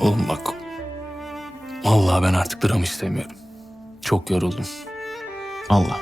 Oğlum bak. Vallahi ben artık dram istemiyorum. Çok yoruldum. Allah.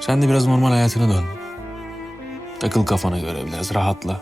Sen de biraz normal hayatına dön. Takıl kafana göre biraz rahatla.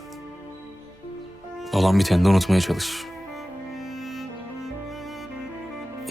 Olan biteni de unutmaya çalış.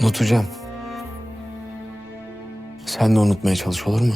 Unutacağım. Sen de unutmaya çalış olur mu?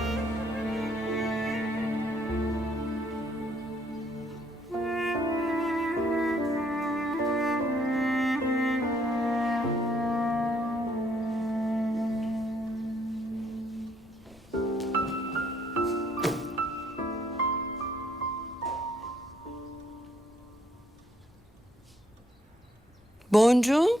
Boncuğum,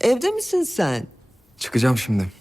evde misin sen? Çıkacağım şimdi.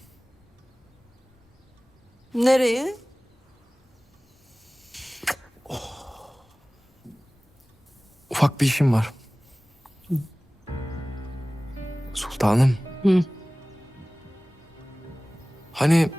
Nereye? Ufak bir işim var. Sultanım. Hı. Hani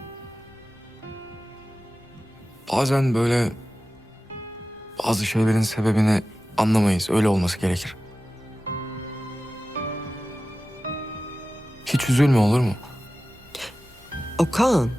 bazen böyle bazı şeylerin sebebini anlamayız. Öyle olması gerekir. Hiç üzülme olur mu? Okan.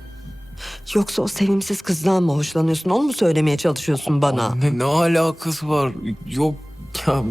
Yoksa o sevimsiz kızdan mı hoşlanıyorsun? Onu mu söylemeye çalışıyorsun bana? Ne, ne alakası var? Yok ya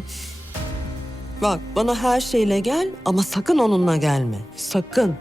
Bak bana her şeyle gel ama sakın onunla gelme. Sakın.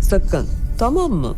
Sakın. Tamam mı?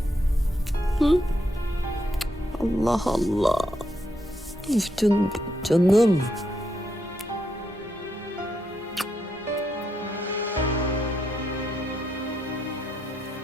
Hı? Allah Allah. Üf canım, canım.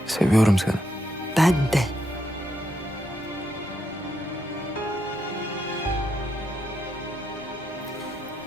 Seviyorum seni. Ben de.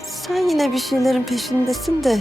Sen yine bir şeylerin peşindesin de.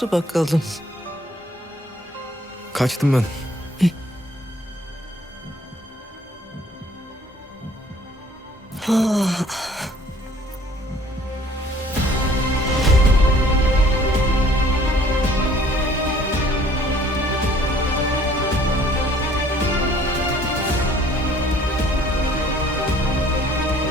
Dur bakalım. Kaçtım ben. Ah,